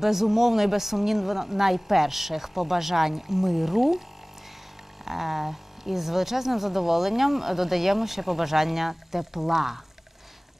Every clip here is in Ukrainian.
безумовно і безсумнівно найперших побажань миру. Е, і з величезним задоволенням додаємо ще побажання тепла.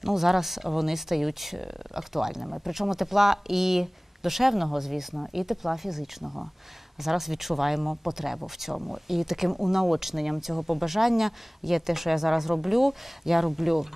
Ну, зараз вони стають е, актуальними. Причому тепла і душевного, звісно, і тепла фізичного. Зараз відчуваємо потребу в цьому. І таким унаочненням цього побажання є те, що я зараз роблю. Я роблю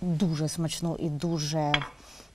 дуже смачну і дуже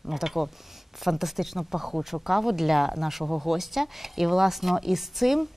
ну, таку фантастично пахучу каву для нашого гостя. І, власно, із цим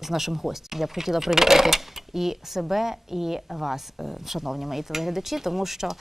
з нашим гостем. Я б хотіла привітати і себе, і вас, е, шановні мої телеглядачі, тому що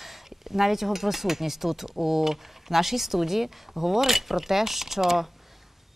навіть його присутність тут у нашій студії говорить про те, що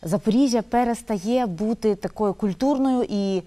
Запоріжжя перестає бути такою культурною і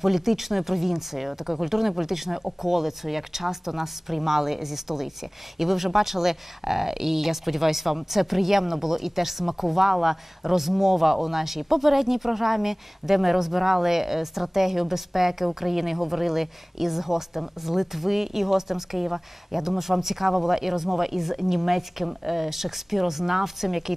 політичною провінцією, такою культурною політичною околицею, як часто нас сприймали зі столиці. І ви вже бачили, е, і я сподіваюся, вам це приємно було і теж смакувала розмова у нашій попередній програмі, де ми розбирали е, стратегію безпеки України, і говорили із гостем з Литви і гостем з Києва. Я думаю, що вам цікава була і розмова із німецьким е, шекспірознавцем, який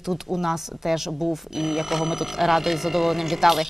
тут у нас теж був, і якого ми тут радо і з задоволенням вітали.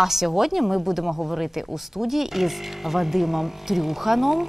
А сьогодні ми будемо говорити у студії із Вадимом Трюханом,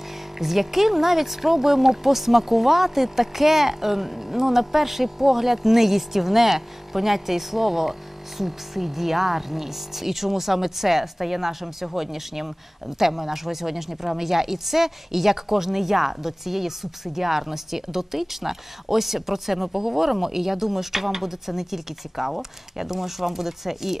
з яким навіть спробуємо посмакувати таке, ем, ну на перший погляд, неїстівне поняття і слово. Субсидіарність і чому саме це стає нашим сьогоднішнім темою нашої сьогоднішньої програми Я і це, і як кожне я до цієї субсидіарності дотична. Ось про це ми поговоримо. І я думаю, що вам буде це не тільки цікаво, я думаю, що вам буде це і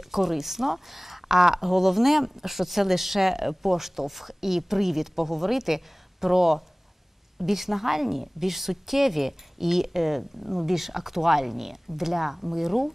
корисно. А головне, що це лише поштовх і привід поговорити про більш нагальні, більш суттєві і е, ну, більш актуальні для миру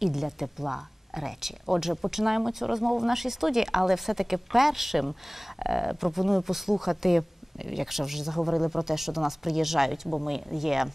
і для тепла речі. Отже, починаємо цю розмову в нашій студії, але все-таки першим е, пропоную послухати, якщо вже заговорили про те, що до нас приїжджають, бо ми є.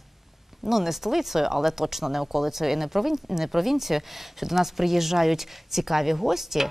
Ну, не столицею, але точно не околицею і не, провін... не провінцією, що до нас приїжджають цікаві гості.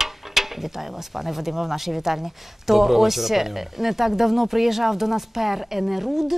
Вітаю вас, пане Вадиме, в нашій вітальні. То Доброго ось вечора, пані е, не так давно приїжджав до нас пер Енеруд,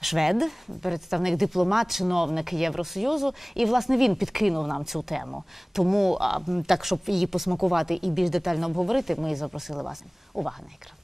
швед, представник дипломат, чиновник Євросоюзу, і власне він підкинув нам цю тему. Тому так, щоб її посмакувати і більш детально обговорити, ми запросили вас. Увага на екран.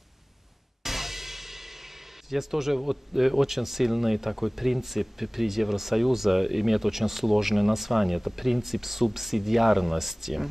Есть тоже вот, э, очень сильный такой принцип при Евросоюзе, имеет очень сложное название. Это принцип субсидиарности.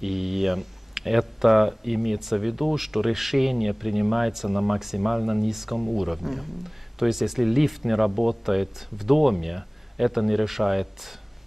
И э, это имеется в виду, что решение принимается на максимально низком уровне. То есть если лифт не работает в доме, это не решает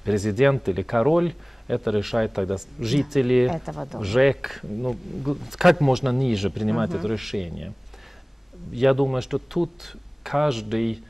президент или король, это решает тогда жители. ЖЭК. Ну, как можно ниже принимать это решение? Я думаю, что тут каждый,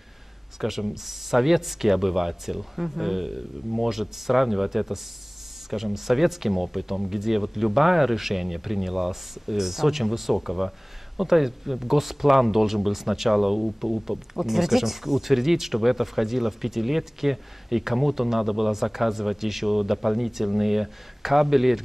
скажем, советский обыватель э, может сравнивать это с, скажем, с советским опытом, где вот любое решение принялось э, с Сам. очень высокого. Ну, то есть э, госплан должен был сначала уп- уп- ну, Утвердить? скажем, утвердить, чтобы это входило в пятилетки, и кому-то надо было заказывать еще дополнительные кабели,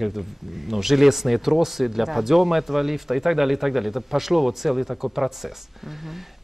ну, железные тросы для Да. подъема этого лифта и так далее, и так далее. Это пошло вот целый такой процесс.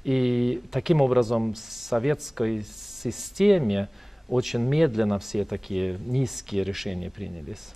И таким образом в советской системе очень медленно все такие низкие решения принялись.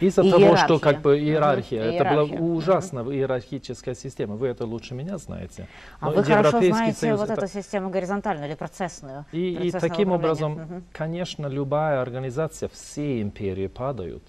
Из-за того, что как бы иерархия, это была ужасно иерархическая система. Вы это лучше меня знаете. А Но вы хорошо знаете Союз вот это- эту систему горизонтальную или процессную? и, и таким образом, Мгм. конечно, любая организация, все империи падают.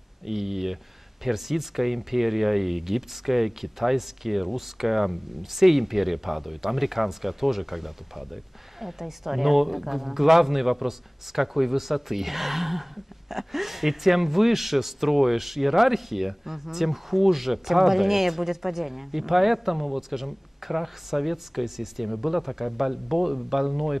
И Персидская империя, и египетская, и китайская, русская, все империи падают. Американская тоже когда-то падает. Это история Но доказана. главный вопрос, с какой высоты? И тем выше строишь иерархии, тем хуже Тем падает. больнее будет падение. И поэтому, вот, скажем, крах советской системы был такой боль- бо- больной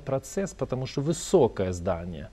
процесс, потому что высокое здание.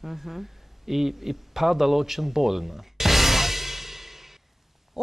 И, и падало очень больно.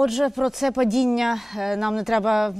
Отже, про це падіння е, нам не треба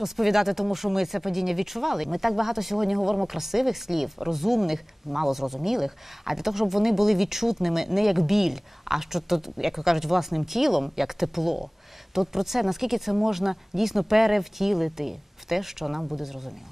розповідати, тому що ми це падіння відчували. Ми так багато сьогодні говоримо красивих слів, розумних, мало зрозумілих, а для того, щоб вони були відчутними не як біль, а що тут, як то кажуть, власним тілом, як тепло. Тут про це наскільки це можна дійсно перевтілити в те, що нам буде зрозуміло.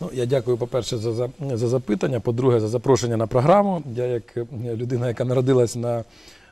Ну, я дякую, по-перше, за, за запитання. По-друге, за запрошення на програму. Я, як е, людина, яка народилась на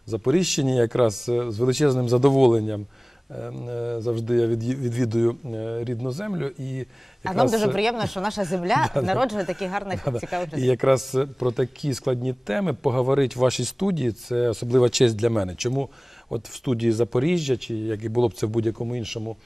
Запоріжчині, якраз е, з величезним задоволенням е, е, завжди я відвідую рідну землю. І А нам дуже приємно, що наша земля народжує таких гарних Да-да. цікавих І якраз про такі складні теми поговорити в вашій студії це особлива честь для мене. Чому от в студії Запоріжжя, чи як і було б це в будь-якому іншому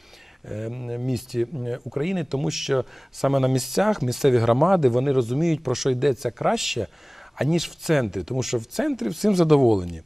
місті України, тому що саме на місцях місцеві громади вони розуміють, про що йдеться краще, аніж в центрі. Тому що в центрі всім задоволені.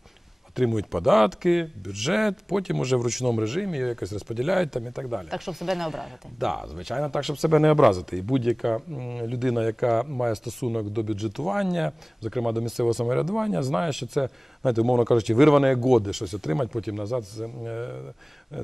Отримують податки, бюджет, потім уже в ручному режимі його якось розподіляють там і так далі. Так, щоб себе не образити. Да, звичайно, так, щоб себе не образити. І будь-яка людина, яка має стосунок до бюджетування, зокрема до місцевого самоврядування, знає, що це, знаєте, умовно кажучи, вирвані годи щось отримати потім назад з е,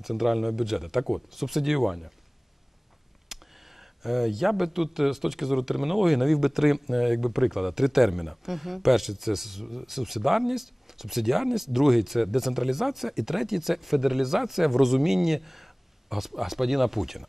центрального бюджету. Так от, субсидіювання. Е, Я би тут е, з точки зору термінології навів би три якби, приклади, три терміни. Перший це субсидарність, субсидіарність, другий це децентралізація, і третій це федералізація в розумінні гос- господина Путіна.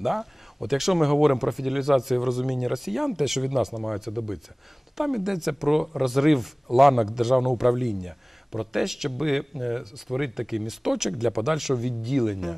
Да? От якщо ми говоримо про федералізацію в розумінні росіян, те, що від нас намагаються добитися, то там йдеться про розрив ланок державного управління, про те, щоб створити такий місточок для подальшого відділення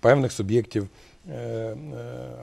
певних суб'єктів е, е,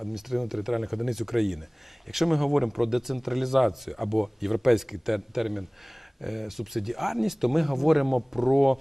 адміністративно-територіальних одиниць України. Якщо ми говоримо про децентралізацію або європейський термін е, субсидіарність, то ми говоримо про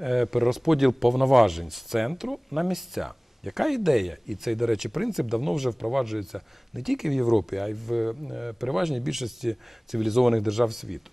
е, перерозподіл повноважень з центру на місця. Яка ідея? І цей, до речі, принцип давно вже впроваджується не тільки в Європі, а й в е, переважній більшості цивілізованих держав світу.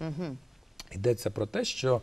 Йдеться про те, що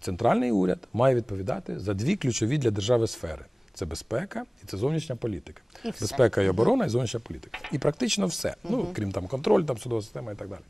центральний уряд має відповідати за дві ключові для держави сфери: це безпека і це зовнішня політика. І. Безпека і оборона, і зовнішня політика. І практично все. Ну, крім там контроль, там судова система і так далі.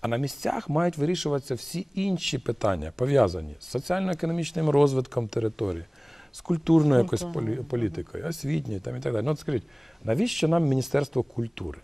А на місцях мають вирішуватися всі інші питання, пов'язані з соціально-економічним розвитком території, з культурною якось полі- політикою, освітньою там і так далі. Ну, от скажіть, навіщо нам Міністерство культури?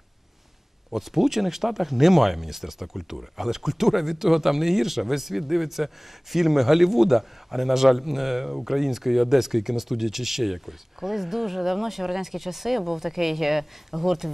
От в Сполучених Штатах немає Міністерства культури, але ж культура від того там не гірша. Весь світ дивиться фільми Голлівуда, а не, на жаль, е, української, одеської кіностудії чи ще якоїсь. Колись дуже давно, ще в радянські часи, був такий е, гурт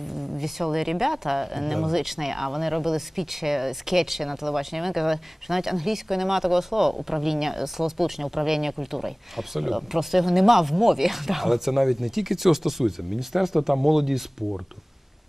«Веселі ребята, е, не музичний, а вони робили спічі, скетчі на телебаченні. Вони казали, що навіть англійською немає такого слова управління, словосполучення управління культурою. Абсолютно. Просто його нема в мові. Але це навіть не тільки цього стосується. Міністерство там молоді і спорту.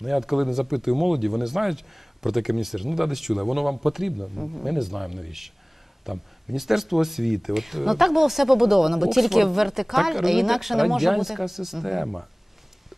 Ну я от коли не запитую молоді, вони знають про таке міністерство. Ну, да, десь чули, воно вам потрібно. Ну, Ми не знаємо навіщо. Там Міністерство освіти. От, Ну так було все побудовано, бо Оксфорд. тільки вертикаль, Так, інакше не може радянська бути. система,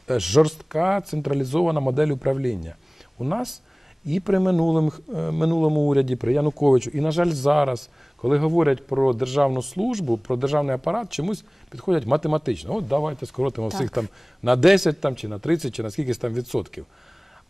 Е, жорстка централізована модель управління. У нас і при минулому, е, минулому уряді, при Януковичу, і, на жаль, зараз, коли говорять про державну службу, про державний апарат, чомусь підходять математично. От давайте скоротимо Так. всіх там на 10 там, чи на 30, чи на скількись там відсотків.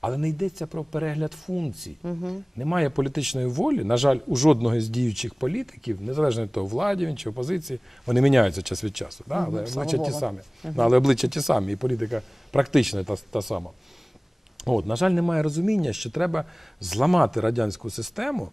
Але не йдеться про перегляд функцій. Немає політичної волі, на жаль, у жодного з діючих політиків, незалежно від того, владі він чи опозиції, вони міняються час від часу. Да? Але Мгм, обличчя ті самі. Ну, але обличчя ті самі, і політика практично та, та сама. От, на жаль, немає розуміння, що треба зламати радянську систему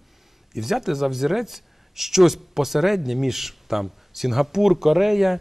і взяти за взірець щось посереднє між там, Сінгапур, Корея,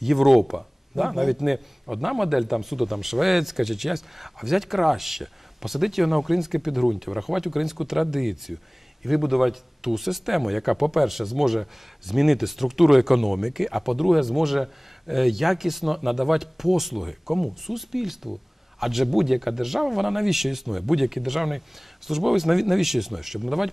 Європа. Да? Навіть не одна модель, там суто там шведська чи чиясь, а взяти краще, посадити його на українське підґрунтя, врахувати українську традицію і вибудувати ту систему, яка, по-перше, зможе змінити структуру економіки, а по-друге, зможе е, якісно надавати послуги. Кому? Суспільству. Адже будь-яка держава, вона навіщо існує? Будь-який державний службовець навіщо існує? Щоб надавати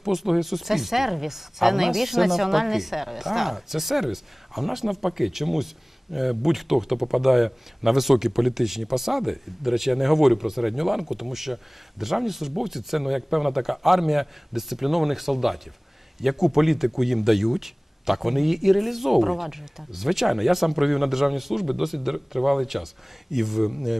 послуги Це сервіс, це найбільш національний сервіс. Так, Так. це сервіс. А в нас навпаки, чомусь е, будь-хто, хто попадає на високі політичні посади, до речі, я не говорю про середню ланку, тому що державні службовці це ну, як певна така армія дисциплінованих солдатів. Яку політику їм дають, так вони її і реалізовують. Так. Звичайно, я сам провів на державній службі досить тривалий час. І в е,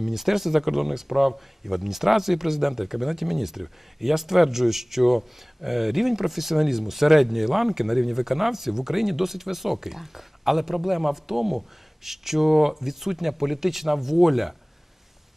Міністерстві закордонних справ, і в адміністрації президента, і в Кабінеті міністрів. І я стверджую, що е, рівень професіоналізму середньої ланки на рівні виконавців в Україні досить високий. Так. Але проблема в тому, що відсутня політична воля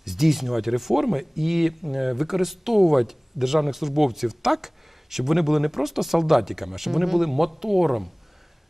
здійснювати реформи і е, використовувати державних службовців так, щоб вони були не просто солдатиками, а щоб вони були мотором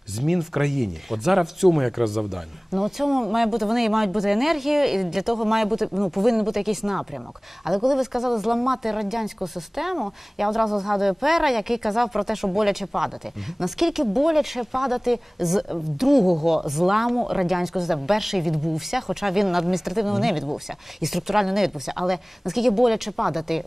змін в країні. От зараз в цьому якраз завдання. Ну, у цьому має бути, вони мають бути енергією, і для того має бути, ну, повинен бути якийсь напрямок. Але коли ви сказали зламати радянську систему, я одразу згадую пера, який казав про те, що боляче падати. Наскільки боляче падати з другого зламу радянської системи? Перший відбувся, хоча він адміністративно не відбувся і структурально не відбувся. Але наскільки боляче падати,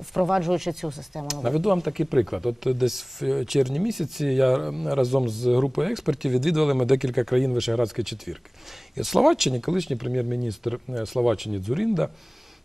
впроваджуючи цю систему? Наведу вам такий приклад. От е, десь в червні місяці я е, разом з групою експертів відвідували ми декілька країн Вишеградської четвірки. І от Словаччині колишній прем'єр-міністр Словаччині Словаччини Дзурінда,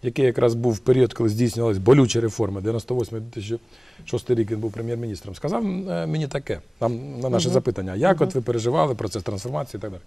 який якраз був в період, коли здійснювалися болючі реформи, 98-2006 рік він був прем'єр-міністром, сказав е, мені таке, нам на наше запитання, як от ви переживали процес трансформації і так далі.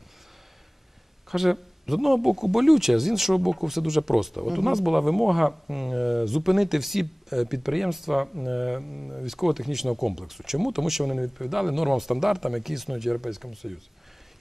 Каже, з одного боку болюче, з іншого боку, все дуже просто. От у нас була вимога е, зупинити всі е, підприємства е, військово-технічного комплексу. Чому? Тому що вони не відповідали нормам, стандартам, які існують в Європейському Союзі.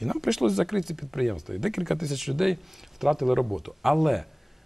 І нам прийшлося закрити ці підприємства. І декілька тисяч людей втратили роботу. Але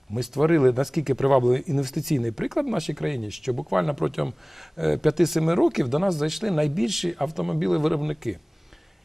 ми створили наскільки привабливий інвестиційний приклад в нашій країні, що буквально протягом е, 5-7 років до нас зайшли найбільші автомобілевиробники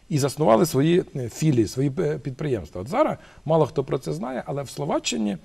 і заснували свої е, філії, свої е, підприємства. От зараз мало хто про це знає, але в Словаччині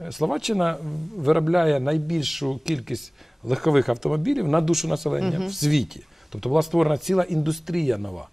е, Словаччина виробляє найбільшу кількість легкових автомобілів на душу населення в світі. Тобто була створена ціла індустрія нова.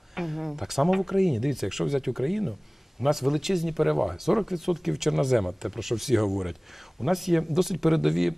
Так само в Україні. Дивіться, якщо взяти Україну, у нас величезні переваги. 40% чорнозема, те, про що всі говорять. У нас є досить передові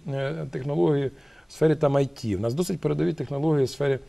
технології в сфері там IT, у нас досить передові технології в сфері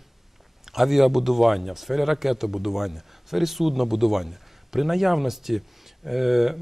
авіабудування, в сфері ракетобудування, в сфері суднобудування. При наявності е,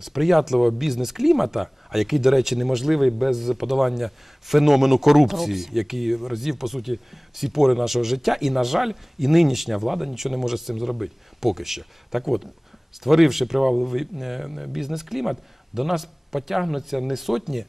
сприятливого бізнес-клімата, а який, до речі, неможливий без подолання феномену корупції, який розів, по суті, всі пори нашого життя. І, на жаль, і нинішня влада нічого не може з цим зробити поки що. Так от, створивши привабливий е, бізнес-клімат, до нас потягнуться не сотні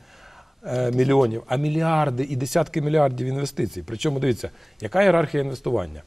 мільйонів, а мільярди і десятки мільярдів інвестицій. Причому дивіться, яка ієрархія інвестування?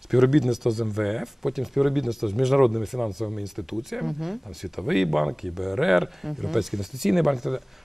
Співробітництво з МВФ, потім співробітництво з міжнародними фінансовими інституціями, там Світовий банк, ІБРР, Європейський інвестиційний банк,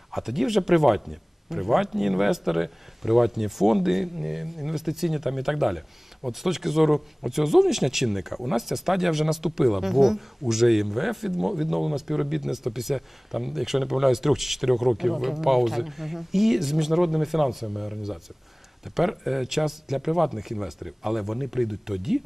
а тоді вже приватні. Приватні інвестори, приватні фонди е, інвестиційні там і так далі. От з точки зору цього зовнішнього чинника, у нас ця стадія вже наступила, бо вже і МВФ відновлено співробітництво після, там, якщо я не помиляюсь, трьох чи чотирьох років Років паузи, і з міжнародними фінансовими організаціями. Тепер е, час для приватних інвесторів, але вони прийдуть тоді,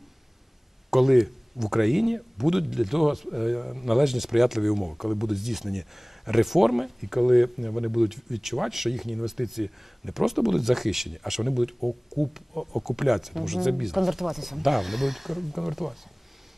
коли в Україні будуть для того е, належні сприятливі умови, коли будуть здійснені реформи, і коли вони будуть відчувати, що їхні інвестиції не просто будуть захищені, а що вони будуть окуп, окуплятися, тому що це бізнес. Конвертуватися. Так, вони будуть кон- конвертуватися.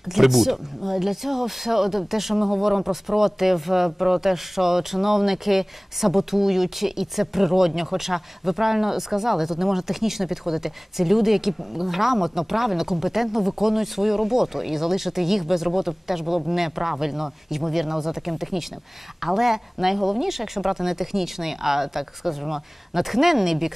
Для цього, для цього все те, що ми говоримо про спротив, е, про те, що чиновники саботують, і це природньо. Хоча ви правильно сказали, тут не можна технічно підходити. Це люди, які грамотно, правильно, компетентно виконують свою роботу, і залишити їх без роботи теж було б неправильно, ймовірно, за таким технічним. Але найголовніше, якщо брати не технічний, а так скажімо, натхненний бік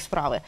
справи,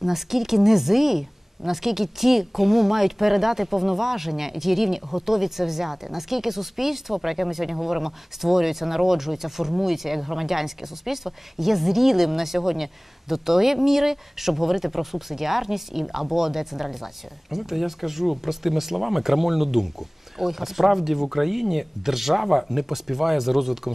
наскільки низи, наскільки ті, кому мають передати повноваження, ті рівні готові це взяти, наскільки суспільство, про яке ми сьогодні говоримо, створюється, народжується, формується як громадянське суспільство, є зрілим на сьогодні до тої міри, щоб говорити про субсидіарність і або децентралізацію. Знаєте, я скажу простими словами крамольну думку. Ой. Насправді в Україні держава не поспіває за розвитком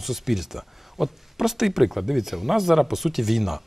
суспільства. От простий приклад. Дивіться, у нас зараз по суті війна.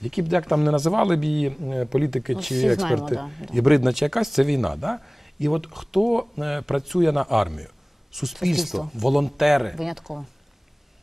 Які б як там не називали б її е, політики Ну, чи всі знаємо, експерти, да, да. гібридна чи якась це війна. Да? І от хто е, працює на армію? Суспільство, Суспільство. волонтери, Винятково.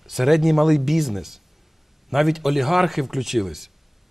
середній малий бізнес, навіть олігархи включились.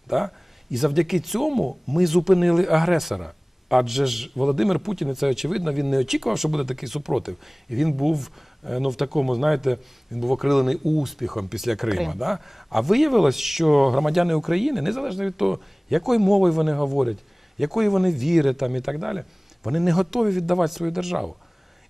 Да? І завдяки цьому ми зупинили агресора. Адже ж Володимир Путін, і це очевидно, він не очікував, що буде такий супротив. І він був ну, в такому, знаєте, він був окрилений успіхом після Крима. Крим. Да? А виявилось, що громадяни України, незалежно від того, якою мовою вони говорять, якої вони віри там і так далі, вони не готові віддавати свою державу.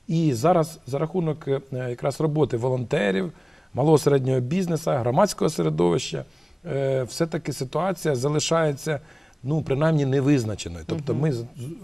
І зараз за рахунок е, якраз роботи волонтерів, малого середнього бізнесу, громадського середовища, е, все-таки ситуація залишається ну, принаймні невизначеною. Тобто ми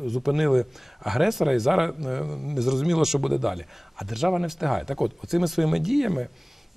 зупинили агресора і зараз е, не зрозуміло, що буде далі. А держава не встигає. Так от, оцими своїми діями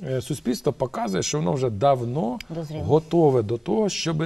е, суспільство показує, що воно вже давно Дозріло. готове до того, щоб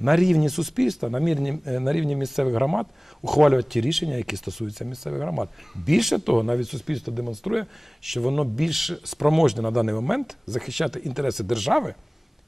на рівні суспільства, на рівні, е, на рівні місцевих громад ухвалювати ті рішення, які стосуються місцевих громад. Більше того, навіть суспільство демонструє, що воно більш спроможне на даний момент захищати інтереси держави,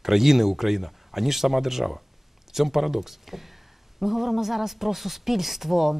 країни Україна, аніж сама держава. В цьому парадокс. Ми говоримо зараз про суспільство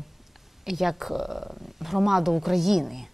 як е, громаду України.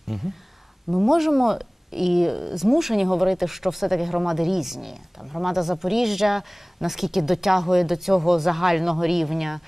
Ми можемо і змушені говорити, що все-таки громади різні. Там громада Запоріжжя наскільки дотягує до цього загального рівня.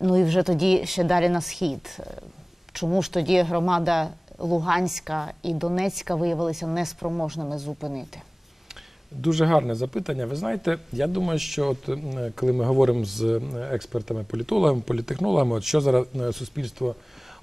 Ну і вже тоді ще далі на схід. Е, Чому ж тоді громада Луганська і Донецька виявилися неспроможними зупинити? Дуже гарне запитання. Ви знаєте, я думаю, що от коли ми говоримо з експертами, політологами, політехнологами, от що зараз суспільство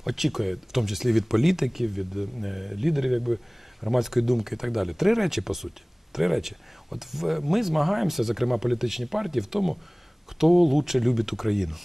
очікує, в тому числі від політиків, від е, лідерів якби, громадської думки і так далі. Три речі, по суті. Три речі. От ми змагаємося, зокрема політичні партії, в тому, хто лучше любить Україну.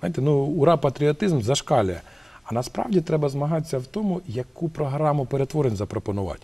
Знаєте, ну ура, патріотизм зашкалює. А насправді треба змагатися в тому, яку програму перетворень запропонувати.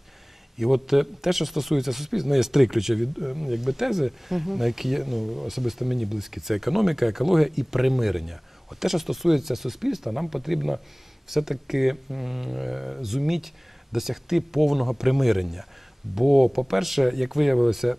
І от е, те, що стосується суспільства, ну, є три ключові е, якби, тези, на які ну, особисто мені близькі. Це економіка, екологія і примирення. От те, що стосується суспільства, нам потрібно все-таки е, зуміть досягти повного примирення. Бо, по-перше, як виявилося,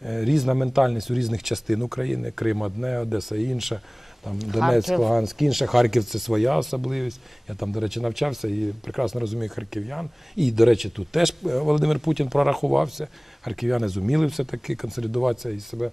різна ментальність у різних частин України, Крим одне, Одеса інша, там Донецьк, Харків. Луганськ, інша, Харків це своя особливість. Я там, до речі, навчався і прекрасно розумію харків'ян. І, до речі, тут теж е, Володимир Путін прорахувався. Харків'яни зуміли все-таки консолідуватися і себе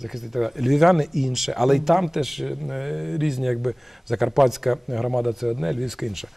захистити. Львів'яни інше, але й там теж е, різні, якби Закарпатська громада це одне, Львівська інша.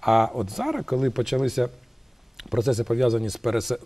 А от зараз, коли почалися процеси пов'язані з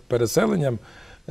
переселенням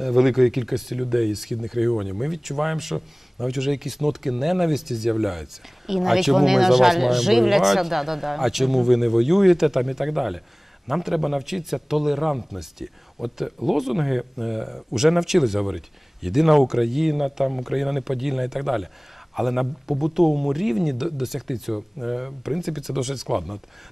великої кількості людей із східних регіонів, ми відчуваємо, що навіть вже якісь нотки ненависті з'являються. І а чому вони, ми на за вас жаль, живляться, да, да, да. а чому ви не воюєте там і так далі. Нам треба навчитися толерантності. От е, лозунги е, вже навчились говорити. Єдина Україна, там Україна неподільна і так далі. Але на побутовому рівні досягти цього, е, в принципі, це досить складно.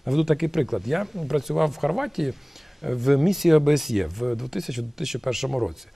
Наведу такий приклад. Я працював в Хорватії е, в місії ОБСЄ в 2000-2001 році.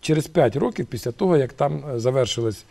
Через 5 років після того, як там е, завершилось,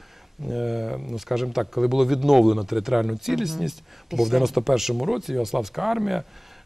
е, ну скажімо так, коли було відновлено територіальну цілісність, бо в 91-му році Югославська армія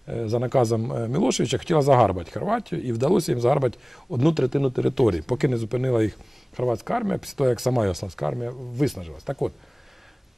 е, за наказом Мілошевича хотіла загарбати Хорватію, і вдалося їм загарбати одну третину території, поки не зупинила їх хорватська армія, після того, як сама Югославська армія виснажилась. Так от,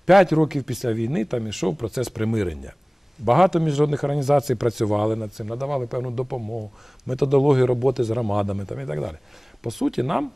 П'ять років після війни там ішов процес примирення. Багато міжнародних організацій працювали над цим, надавали певну допомогу, методологію роботи з громадами там, і так далі. По суті, нам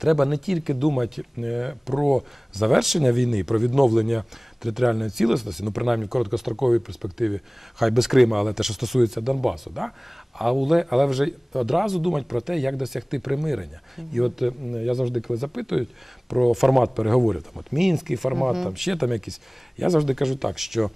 треба не тільки думати е, про завершення війни, про відновлення територіальної цілісності, ну принаймні в короткостроковій перспективі, хай без Крима, але те, що стосується Донбасу, да? але, але вже одразу думати про те, як досягти примирення. І от е, я завжди, коли запитують про формат переговорів, там от мінський формат, там ще там якісь, я завжди кажу так, що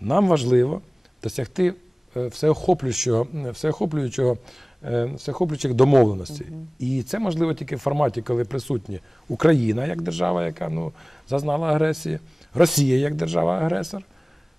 нам важливо досягти е, всеохоплюючого, всеохоплюючого, е, всеохоплюючих домовленостей. І це можливо тільки в форматі, коли присутні Україна як держава, яка ну, зазнала агресії, Росія як держава-агресор,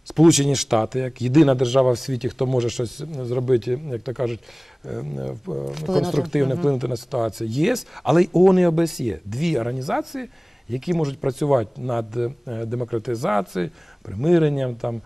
Сполучені Штати як єдина держава в світі, хто може щось зробити, як то кажуть, е, е, в- конструктивне, вплинути на ситуацію. ЄС, але й ООН і ОБСЄ. Дві організації, які можуть працювати над е, демократизацією, примиренням, там,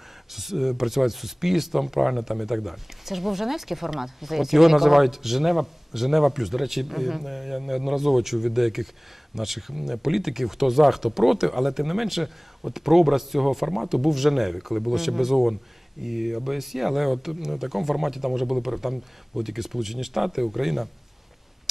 е, працювати з суспільством, правильно там і так далі. Це ж був Женевський формат, здається. От його називають Женева, Женева Плюс. До речі, е, я неодноразово чув від деяких наших політиків, хто за, хто проти, але тим не менше, от прообраз цього формату був в Женеві, коли було ще без ООН і ОБСЄ, але от ну, в такому форматі там вже були там були тільки Сполучені Штати, Україна.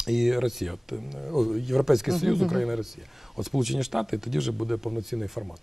І Росія, от, е, Європейський Союз, Україна і Росія. От Сполучені Штати, тоді вже буде повноцінний формат.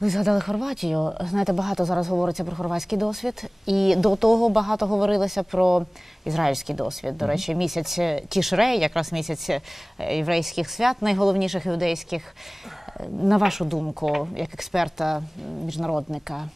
Ви згадали Хорватію. Знаєте, багато зараз говориться про хорватський досвід, і до того багато говорилося про ізраїльський досвід. До речі, місяць Тішрей, якраз місяць е, єврейських свят, найголовніших іудейських. Е, На вашу думку, як експерта, міжнародника,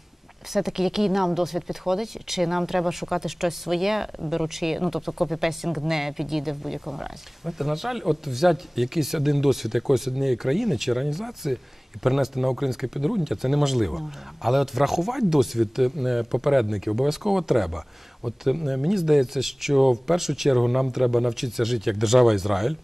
все-таки який нам досвід підходить? Чи нам треба шукати щось своє, беручи, ну тобто копіпестінг не підійде в будь-якому разі? Знаєте, на жаль, от взяти якийсь один досвід якоїсь однієї країни чи організації і перенести на українське підґрунтя це неможливо. Неможливо. Але от врахувати досвід е, попередників обов'язково треба. От е, мені здається, що в першу чергу нам треба навчитися жити як держава Ізраїль,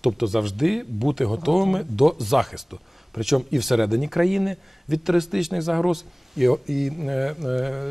тобто завжди бути готовими до захисту. Причому і всередині країни від терористичних загроз, і, і е,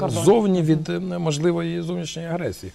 е, зовні від е, можливої зовнішньої агресії.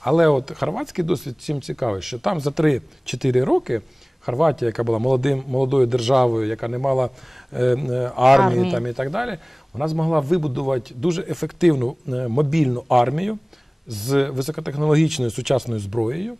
Але от хорватський досвід чим цікавий, що там за 3-4 роки Хорватія, яка була молодим, молодою державою, яка не мала е, е, армії Армії. там, і так далі, вона змогла вибудувати дуже ефективну е, мобільну армію з високотехнологічною сучасною зброєю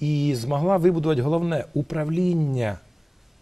і змогла вибудувати головне управління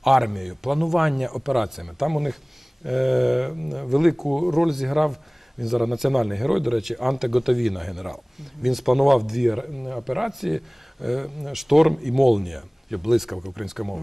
армією, планування операціями. Там у них е, велику роль зіграв. Він зараз національний герой, до речі, Анте Готовіна, генерал. Він спланував дві операції е, Шторм і Молнія, блискавка української мови,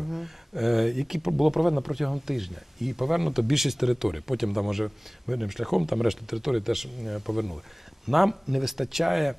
е, які було проведено протягом тижня. І повернуто більшість територій. Потім там, може, мирним шляхом там решту територій теж е, повернули. Нам не вистачає,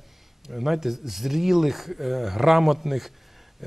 е, знаєте, зрілих, е, грамотних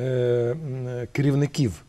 е, е, керівників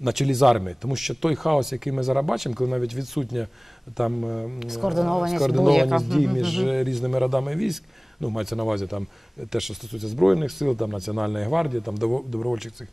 на чолі з армією. Тому що той хаос, який ми зараз бачимо, коли навіть відсутня там е, м, Скоординованість скоординованість дій між е, різними родами військ, ну мається на увазі там е, те, що стосується збройних сил, там Національної гвардії, там добровольчих цих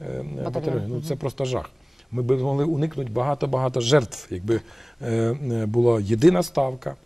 е, е, батальйонів. Ну це просто жах. Ми б могли уникнути багато-багато жертв, якби е, е, була єдина ставка,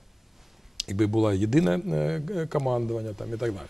якби було єдине е, командування там, і так далі.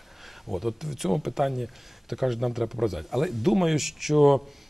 От, от в цьому питанні, як то кажуть, нам треба попрацювати. Але думаю, що е,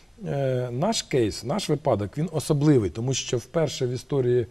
наш кейс, наш випадок, він особливий, тому що вперше в історії,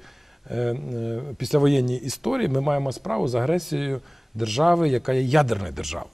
е, е, післявоєнній історії, ми маємо справу з агресією держави, яка є ядерною державою.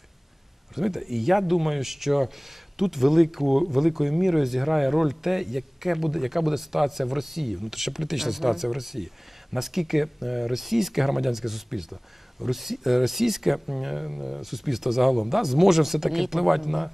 Розумієте? І я думаю, що тут велику, великою мірою зіграє роль те, яке буде, яка буде ситуація в Росії, внутрішньополітична ситуація в Росії. Наскільки е, російське громадянське суспільство, е, російське е, суспільство загалом да, зможе все-таки впливати на, е, е,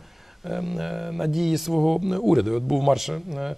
на дії свого уряду. От був марш е, е,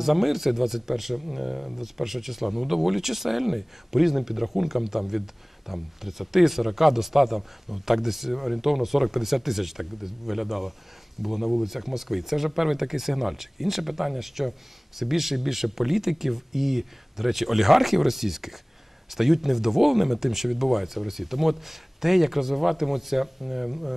за мир, це 21, е, 21 числа, ну доволі чисельний, по різним підрахункам, там від там, 30, 40 до 100, там, ну, так десь орієнтовно 40-50 тисяч так десь виглядало було на вулицях Москви. Це вже перший такий сигнальчик. Інше питання, що все більше і більше політиків і, до речі, олігархів російських стають невдоволеними тим, що відбувається в Росії. Тому от те, як розвиватимуться е, е,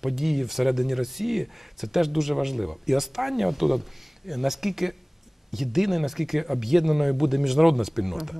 події всередині Росії, це теж дуже важливо. І останнє, отут, от, е, наскільки єдиною, наскільки об'єднаною буде міжнародна спільнота.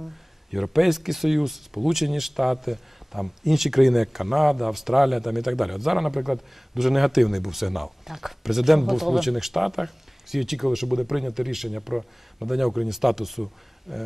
Європейський Союз, Сполучені Штати, там інші країни, як Канада, Австралія там, і так далі. От зараз, наприклад, дуже негативний був сигнал. Так. Президент був в Сполучених Штатах. Всі очікували, що буде прийнято рішення про надання Україні статусу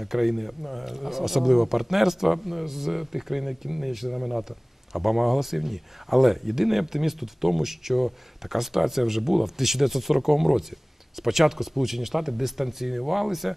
країни е, особливого партнерства е, з тих країн, які не є членами НАТО. Обама оголосив ні. Але єдиний оптиміст тут в тому, що така ситуація вже була в 1940 році. Спочатку Сполучені Штати дистанціювалися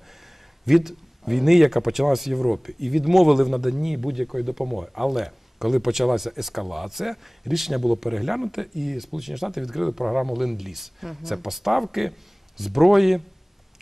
від війни, яка почалася в Європі, і відмовили в наданні будь-якої допомоги. Але коли почалася ескалація, рішення було переглянуте, і Сполучені Штати відкрили програму Ленд-Ліз. Це поставки зброї.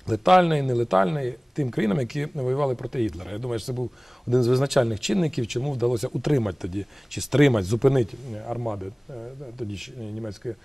Летальної, нелетальної тим країнам, які воювали проти Гітлера. Я думаю, що це був один з визначальних чинників, чому вдалося утримати тоді, чи стримати, зупинити е, армади е, тоді німецької,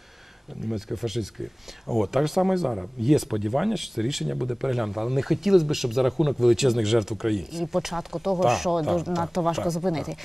німецької фашистської. От, так же саме і зараз. Є сподівання, що це рішення буде переглянуто. Але не хотілося б, щоб за рахунок величезних жертв українців. і початку того, Так, що так, дуже так, надто важко так, зупинити.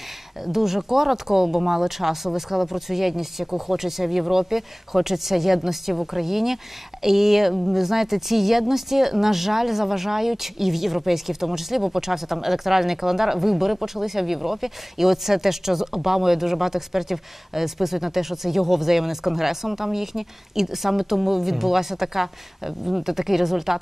Дуже коротко, бо мало часу. Ви сказали про цю єдність, яку хочеться в Європі, хочеться єдності в Україні. І знаєте, ці єдності, на жаль, заважають і в європейській, в тому числі, бо почався там електоральний календар. Вибори почалися в Європі. І оце те, що з Обамою дуже багато експертів е, списують на те, що це його взаємини з конгресом, там їхні, і саме тому відбулася така е, такий результат.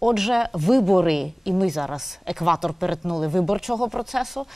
Отже, вибори, і ми зараз екватор перетнули виборчого процесу.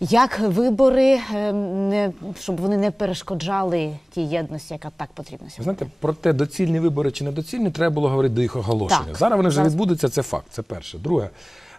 Як вибори, е, не, щоб вони не перешкоджали тій єдності, яка так потрібна сьогодні? знаєте, про те, доцільні вибори чи недоцільні, треба було говорити до їх оголошення. Так. Зараз вони вже Зараз. відбудуться, це факт. Це перше. Друге,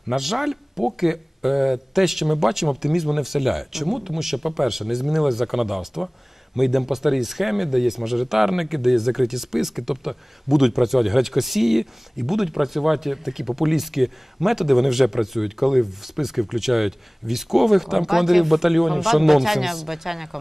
на жаль, поки е, те, що ми бачимо, оптимізму не вселяє. Чому? Тому що, по-перше, не змінилось законодавство. Ми йдемо по старій схемі, де є мажоритарники, де є закриті списки, тобто будуть працювати гречкосії і будуть працювати такі популістські методи. Вони вже працюють, коли в списки включають військових, там командирів батальйонів, що нонсенс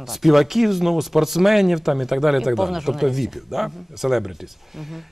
співаків знову, спортсменів там і так далі. І так далі. Тобто віпів, да? celebrities.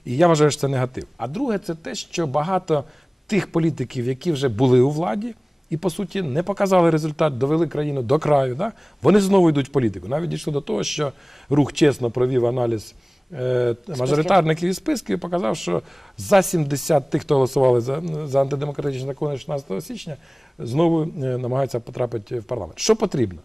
І я вважаю, що це негатив. А друге, це те, що багато тих політиків, які вже були у владі, і по суті не показали результат, довели країну до краю. Да? Вони знову йдуть в політику. Навіть дійшло до того, що рух чесно провів аналіз е, мажоритарників і списків і показав, що за 70 тих, хто голосували за, за антидемократичні закони 16 січня, знову е, намагаються потрапити в парламент. Що потрібно?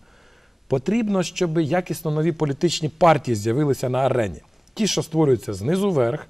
Потрібно, щоб якісно нові політичні партії з'явилися на арені. Ті, що створюються знизу вверх,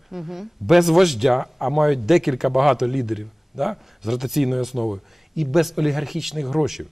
без вождя, а мають декілька багато лідерів да, з ротаційною основою, і без олігархічних грошей,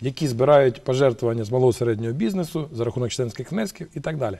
які збирають пожертвування з малого середнього бізнесу за рахунок членських внесків і так далі.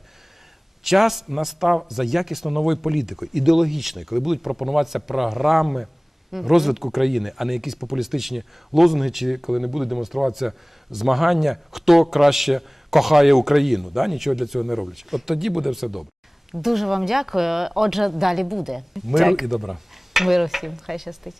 Час настав за якісно новою політикою, ідеологічною, коли будуть пропонуватися програми розвитку країни, а не якісь популістичні лозунги, чи коли не будуть демонструватися змагання, хто краще кохає Україну, да? нічого для цього не роблячи. От тоді буде все добре. Дуже вам дякую. Отже, далі буде. Миру Так. і добра. Миру всім, хай щастить.